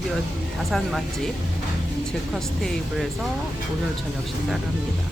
드디어 다산 맛집 제커스 테이블에서 오늘 저녁 식사를 합니다.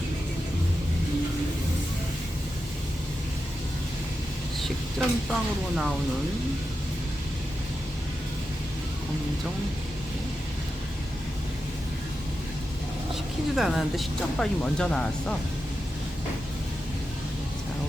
식전빵으로 나오는 검정 시키지도 않았는데 식전빵이 먼저 나왔어. 자,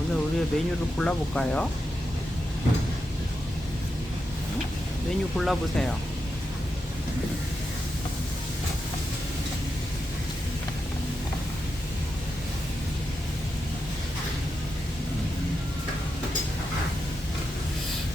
오늘 우리의 메뉴를 골라볼까요? 메뉴 골라보세요.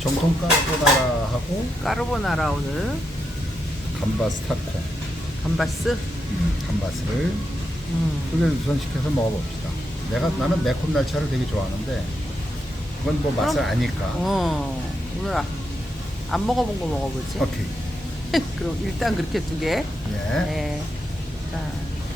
정통 까르보나라 하고 까르보나라 오늘 감바스 타코 감바스. 음, 감바스를 음. 두 개를 우선 시켜서 먹어봅시다. 내가 나는 매콤 날차를 되게 좋아하는데 그건 뭐 맛을 그럼- 아니까. 어 오늘 아- 안 먹어본 거 먹어보지. 오케이. 그럼 일단 그렇게 두 개. 예. 네. 자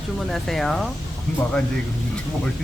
주문하세요. 엄마가 이제 이거 뭘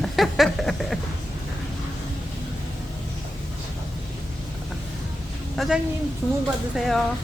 사장님 주문 받으세요.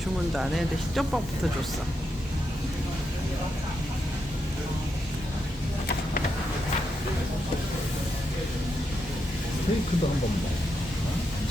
주문도 안 했는데 식전빵부터 줬어. 스테이크도 한번 먹어.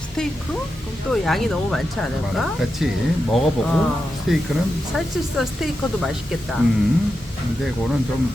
스테이크? 그럼 또 양이 너무 많지 않을까? 같이 먹어보고 어. 스테이크는 살치살 스테이크도 맛있겠다. 음 근데 그거는 좀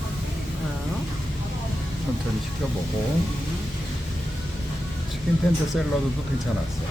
어. 천천히 시켜보고 치킨 텐트 샐러드도 괜찮았어.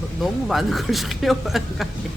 너- 너무 많은 걸 주려고 하는 거 아니야?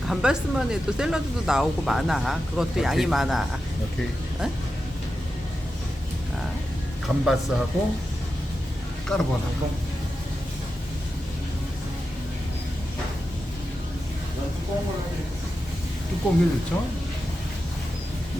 감바스만 해도 샐러드도 나오고 많아. 그것도 양이 오케이. 많아. 오케이. 어? 자, 감바스하고 까르보나라. 뚜껑이 넣죠?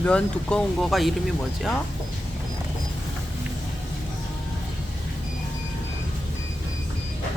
면 두꺼운 거가 이름이 뭐죠?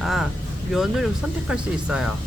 아, 면을 선택할 수 있어요.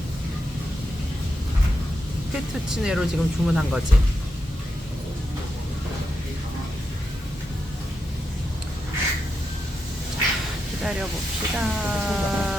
페투치네로 지금 주문한 거지. 자, 기다려 봅시다.